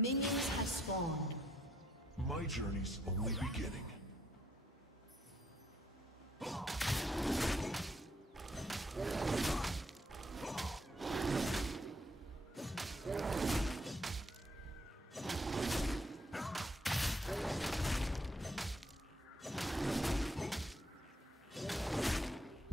Minions have spawned. My journey's only beginning.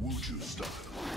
Wuju style.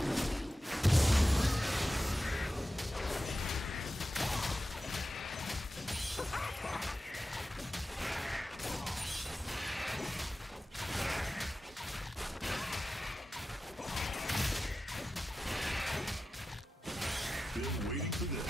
Been waiting for this.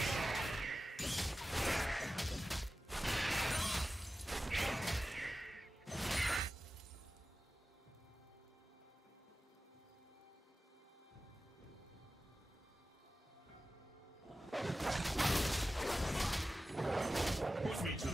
Put me to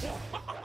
the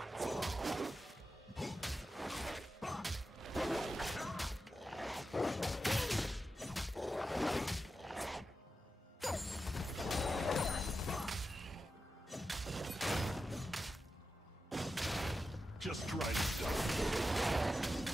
Just try to stop.